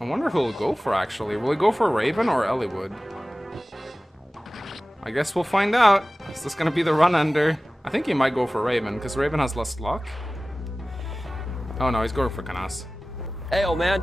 I wonder who he'll go for, actually. Will he go for Raven or Eliwood? I guess we'll find out. Is this gonna be the run under? I think he might go for Raven, because Raven has less luck. Oh no, he's going for Canas. Hey, old man.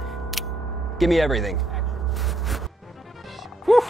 Give me everything. Whew!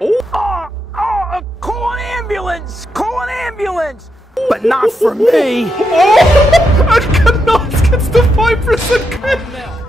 Oh! Oh, oh, call an ambulance! Call an ambulance! But not for me! Oh! And Canas gets the 5% crit!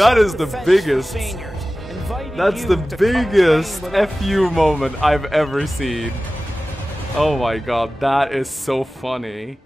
That is the biggest. That's the biggest FU moment I've ever seen. Oh my god, that is so funny.